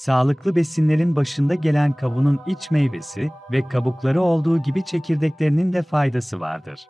Sağlıklı besinlerin başında gelen kavunun iç meyvesi ve kabukları olduğu gibi çekirdeklerinin de faydası vardır.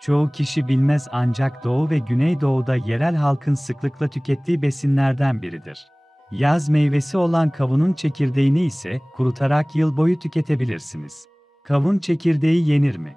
Çoğu kişi bilmez ancak Doğu ve Güneydoğu'da yerel halkın sıklıkla tükettiği besinlerden biridir. Yaz meyvesi olan kavunun çekirdeğini ise kurutarak yıl boyu tüketebilirsiniz. Kavun çekirdeği yenir mi?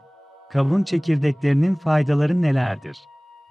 Kavun çekirdeklerinin faydaları nelerdir?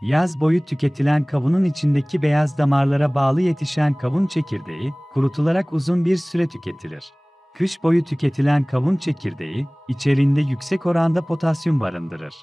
Yaz boyu tüketilen kavunun içindeki beyaz damarlara bağlı yetişen kavun çekirdeği, kurutularak uzun bir süre tüketilir. Kış boyu tüketilen kavun çekirdeği, içeriğinde yüksek oranda potasyum barındırır.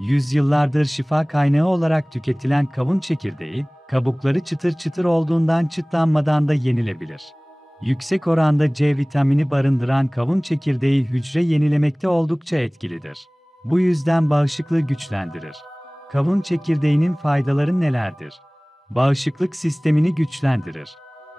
Yüzyıllardır şifa kaynağı olarak tüketilen kavun çekirdeği, kabukları çıtır çıtır olduğundan çıtlanmadan da yenilebilir. Yüksek oranda C vitamini barındıran kavun çekirdeği hücre yenilemekte oldukça etkilidir. Bu yüzden bağışıklığı güçlendirir. Kavun çekirdeğinin faydaları nelerdir? Bağışıklık sistemini güçlendirir.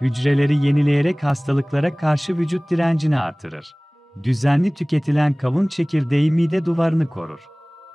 Hücreleri yenileyerek hastalıklara karşı vücut direncini artırır. Düzenli tüketilen kavun çekirdeği mide duvarını korur.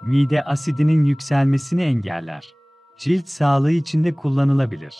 Mide asidinin yükselmesini engeller. Cilt sağlığı için de kullanılabilir.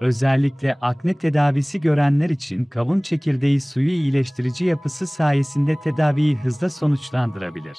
Özellikle akne tedavisi görenler için kavun çekirdeği suyu iyileştirici yapısı sayesinde tedaviyi hızla sonuçlandırabilir.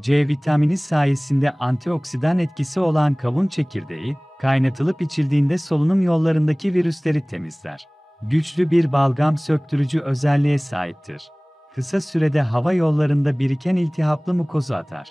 C vitamini sayesinde antioksidan etkisi olan kavun çekirdeği, kaynatılıp içildiğinde solunum yollarındaki virüsleri temizler. Güçlü bir balgam söktürücü özelliğe sahiptir. Kısa sürede hava yollarında biriken iltihaplı mukozu atar.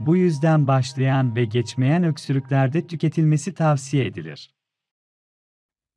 Bu yüzden başlayan ve geçmeyen öksürüklerde tüketilmesi tavsiye edilir.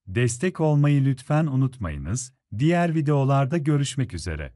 Destek olmayı lütfen unutmayınız. Diğer videolarda görüşmek üzere.